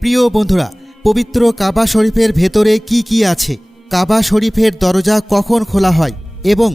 প্রিয় বন্ধুরা, পবিত্র কাবা শরীফের ভেতরে কি কি আছে? কাবা শরীফের দরজা কখন খোলা হয় এবং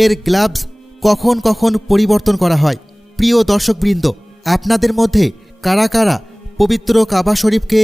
এর গ্লাভস কখন কখন পরিবর্তন করা হয়? প্রিয় দর্শকবৃন্দ, আপনাদের মধ্যে কারা কারা পবিত্র কাবা শরীফকে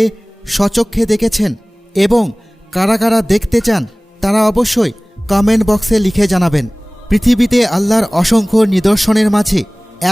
সচক্ষে দেখেছেন এবং কারা কারা দেখতে চান, তারা অবশ্যই কমেন্ট বক্সে লিখে জানাবেন। পৃথিবীতে আল্লাহর অসংখ্য নিদর্শনের মাঝে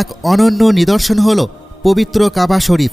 এক অনন্য নিদর্শন হল পবিত্র কাবা শরীফ।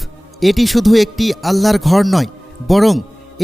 এটি শুধু একটি আল্লাহর ঘর নয়, বরং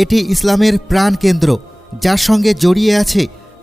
এটি ইসলামের প্রাণকেন্দ্র, যার সঙ্গে জড়িয়ে আছে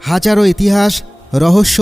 হাজারো ইতিহাস, রহস্য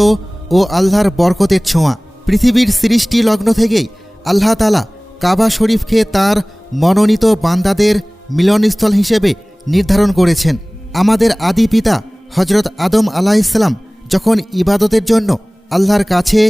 ও আল্লাহর বরকতের ছোঁয়া। পৃথিবীর সৃষ্টি লগ্ন থেকেই আল্লাহ তালা কাবা শরীফকে তার মনোনীত বান্দাদের মিলনস্থল হিসেবে নির্ধারণ করেছেন। আমাদের আদি পিতা হজরত আদম আলাহিসাল্লাম যখন ইবাদতের জন্য আল্লাহর কাছে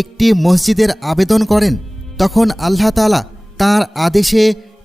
একটি মসজিদের আবেদন করেন, তখন আল্লাহ তালা তাঁর আদেশে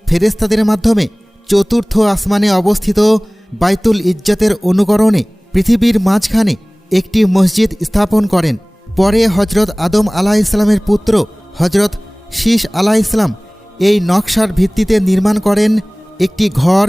ফেরেস্তাদের মাধ্যমে চতুর্থ আসমানে অবস্থিত বাইতুল ইজ্জাতের অনুকরণে পৃথিবীর মাঝখানে একটি মসজিদ স্থাপন করেন। পরে হজরত আদম আলাহ ইসলামের পুত্র হজরত শীষ আলাহ ইসলাম এই নকশার ভিত্তিতে নির্মাণ করেন একটি ঘর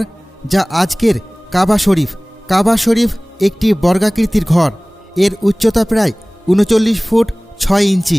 যা আজকের কাবা শরীফ। কাবা শরীফ একটি বর্গাকৃতির ঘর। এর উচ্চতা প্রায় উনচল্লিশ ফুট ছয় ইঞ্চি।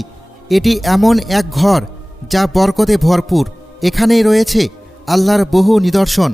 এটি এমন এক ঘর যা বরকতে ভরপুর। এখানেই রয়েছে আল্লাহর বহু নিদর্শন,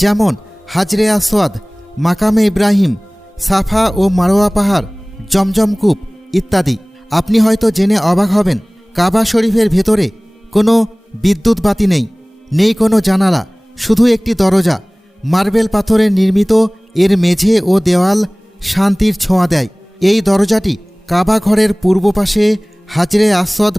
যেমন হাজরে আসওয়াদ, মাকামে ইব্রাহিম, সাফা ও মারোয়া পাহাড় জমজমকূপ ইত্যাদি। আপনি হয়তো জেনে অবাক হবেন, কাবা শরীফের ভেতরে কোনো বিদ্যুৎ বাতি নেই নেই কোনো জানালা, শুধু একটি দরজা। মার্বেল পাথরের নির্মিত এর মেঝে ও দেওয়াল শান্তির ছোঁয়া দেয়। এই দরজাটি কাবা ঘরের পূর্ব পাশে হাজরে আসদ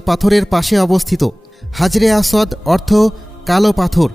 পাথরের পাশে অবস্থিত। হাজরে আসদ অর্থ কালো পাথর।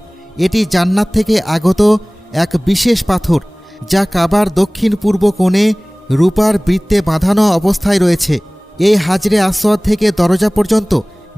এটি জান্নাত থেকে আগত এক বিশেষ পাথর, যা কাবার দক্ষিণ পূর্ব কোণে রূপার বৃত্তে বাঁধানো অবস্থায় রয়েছে। এই হাজরে আসওয়াদ থেকে দরজা পর্যন্ত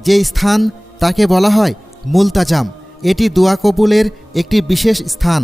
যে স্থান, তাকে বলা হয় মুলতাজাম। এটি দোয়া কবুলের একটি বিশেষ স্থান।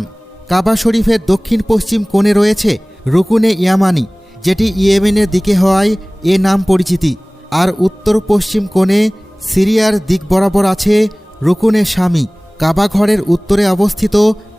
কাবা শরীফের দক্ষিণ পশ্চিম কোণে রয়েছে রুকুনে ইয়ামানি, যেটি ইয়েমেনের দিকে হওয়ায় এ নাম পরিচিতি। আর উত্তর পশ্চিম কোণে সিরিয়ার দিক বরাবর আছে রুকুনে স্বামী। কাবাঘরের উত্তরে অবস্থিত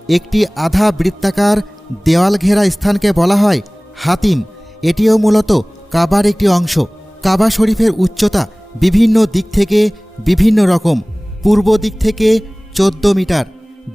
একটি আধা বৃত্তাকার দেওয়াল ঘেরা স্থানকে বলা হয় হাতিম। এটিও মূলত কাবার একটি অংশ। কাবা শরীফের উচ্চতা বিভিন্ন দিক থেকে বিভিন্ন রকম। পূর্ব দিক থেকে চোদ্দ মিটার,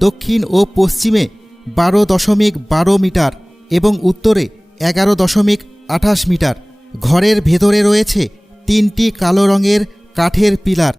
দক্ষিণ ও পশ্চিমে বারো দশমিক বারো মিটার এবং উত্তরে এগারো দশমিক আঠাশ মিটার। ঘরের ভেতরে রয়েছে তিনটি কালো রঙের কাঠের পিলার।